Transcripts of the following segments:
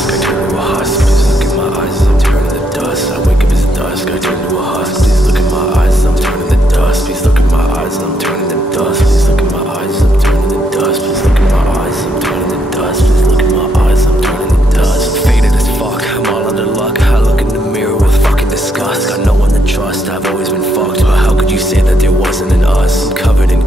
dusk, I turn to a husk. Please look in my eyes, as I'm turning to dust. I wake up as dusk, I turn to a husk. Please look in my eyes, as I'm turning to dust. Please look in my eyes, as I'm turning to dust. Please look in my eyes, as I'm turning to dust. Please look in my eyes, as I'm turning to dust. Please look in my eyes, I'm turning to dust. Faded as fuck, I'm all under luck. I look in the mirror with fucking disgust. Got no one to trust, I've always been fucked. But how could you say that there wasn't an us? I'm covered in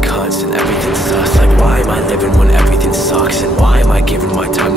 cuts and everything sucks. Like why am I living when everything sucks? And why am I giving my time?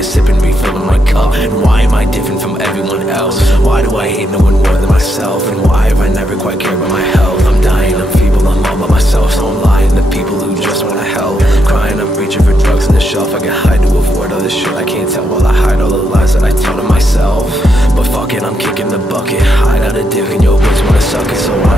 I sipping, refilling my cup? And why am I different from everyone else? Why do I hate no one more than myself? And why have I never quite cared about my health? I'm dying, I'm feeble, I'm all by myself, so I'm lying to people who just wanna help. Crying, I'm reaching for drugs on the shelf. I can hide to avoid all this shit. I can't tell while I hide all the lies that I tell to myself. But fuck it, I'm kicking the bucket. I got a dick and your bitch wanna suck it. So I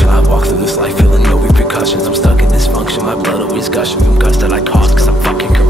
that's. I walk through this life feeling no repercussions. I'm stuck in dysfunction. My blood always gushing from guts that I caused cause I'm fucking corrupted.